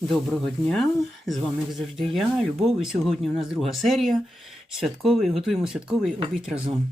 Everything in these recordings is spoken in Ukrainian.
Доброго дня! З вами як завжди я, Любов. І сьогодні у нас друга серія. Святковий, готуємо святковий обід разом.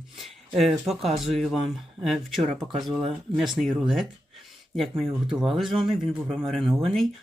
Е, показую вам, е, вчора показувала м'ясний рулет, як ми його готували з вами. Він був промаринований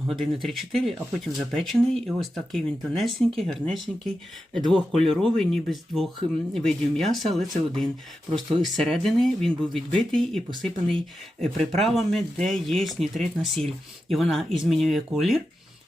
години 3-4, а потім запечений. І ось такий він тонесенький, гарнесенький, двохкольоровий, ніби з двох видів м'яса, але це один. Просто із середини він був відбитий і посипаний е, приправами, де є нітритна сіль. І вона і змінює колір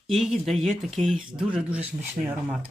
і дає такий дуже-дуже смачний аромат.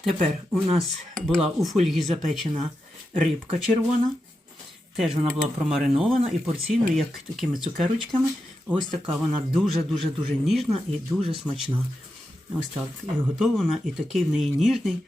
Тепер у нас була у фольгі запечена рибка червона. Теж вона була промаринована і порційно, як такими цукерочками. Ось така вона дуже-дуже дуже ніжна і дуже смачна. Ось так. І готована, і такий в неї ніжний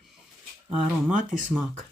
аромат і смак.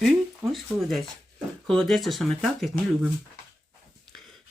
І ось холодець. Холодець це саме так, як ми любимо.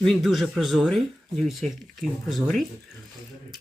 Він дуже прозорий. Дивіться, який він прозорий.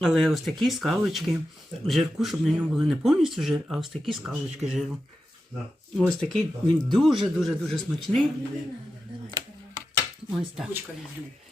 Але ось такі скалочки жирку, щоб на ньому були не повністю жир, а ось такі скалочки жиру. Ось такий він дуже-дуже дуже смачний. Ось так.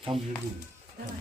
Там же люди.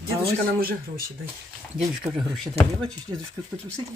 Дідушка нам уже гроші дай. Дідушка вже гроші дає. Бачиш, дідушка потрусить.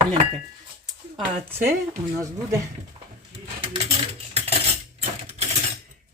Гляньте. А це у нас буде.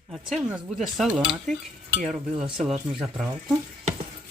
А це у нас буде салатик. Я робила салатну заправку.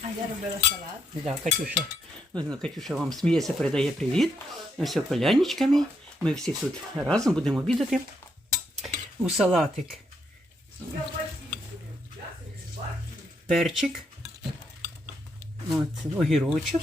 А я робила салат. Да, Катюша, Катюша вам сміється, передає привіт. Ось колянічками. Ми всі тут разом будемо обідати. У салатик. Перчик. От, огірочок.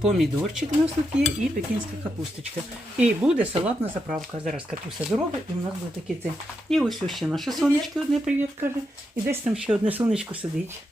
Помідорчик у нас тут є і пекінська капусточка. І буде салатна заправка. Зараз Катюся доробить, і у нас буде таке це. І ось ще наше сонечко одне привіт каже. І десь там ще одне сонечко сидить.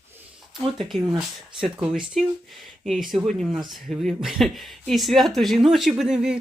От такий у нас святковий стіл. І сьогодні у нас і свято жіночі будемо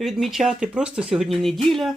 відмічати. Просто сьогодні неділя.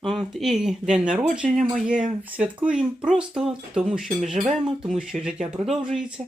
От, і день народження моє. Святкуємо просто тому, що ми живемо, тому що життя продовжується.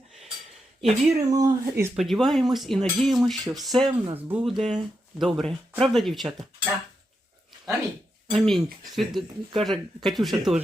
І віримо, і сподіваємось, і надіємося, що все в нас буде добре. Правда, дівчата? Так. Амінь. Амінь. Каже Катюша теж.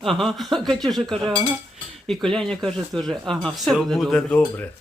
Ага, Катюша каже, ага. І Коляня каже теж, ага, все Все буде, буде добре. добре.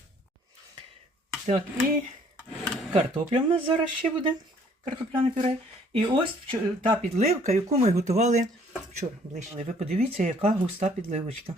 Так, і картопля в нас зараз ще буде. Картопляне пюре. І ось та підливка, яку ми готували вчора ближче. Ви подивіться, яка густа підливочка.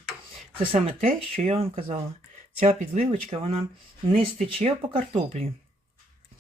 Це саме те, що я вам казала. Ця підливочка вона не стече по картоплі,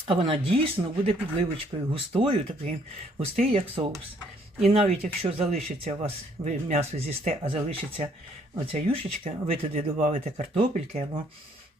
а вона дійсно буде підливочкою, густою, таким густий, як соус. І навіть якщо залишиться у вас, ви м'ясо з'їсте, а залишиться оця юшечка, ви туди додаєте картопельки або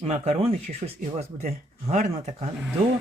макарони чи щось, і у вас буде гарна така до,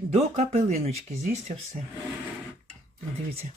до капелиночки. З'їсться все. Дивіться.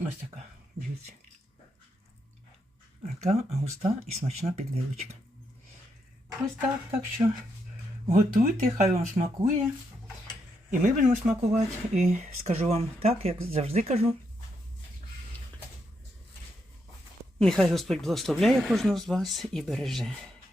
Ось така, дивіться. Така густа і смачна підливочка. Ось так, так що готуйте, хай вам смакує. І ми будемо смакувати. І скажу вам так, як завжди кажу. Нехай Господь благословляє кожного з вас і береже,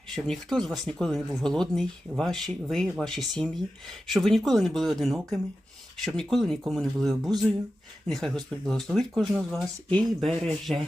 щоб ніхто з вас ніколи не був голодний, ваші, ви, ваші сім'ї, щоб ви ніколи не були одинокими, щоб ніколи нікому не були обузою. Нехай Господь благословить кожного з вас і береже.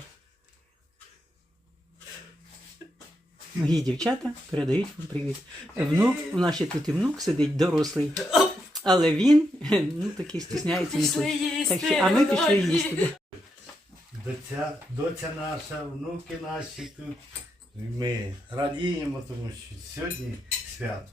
Мої дівчата передають вам привіт. Внук, у нас ще тут і внук сидить дорослий, але він ну, такий стісняється. не Пішли хоче. їсти, Так що, а ми пішли їсти. Доця, доця наша, внуки наші тут. Ми радіємо, тому що сьогодні свято.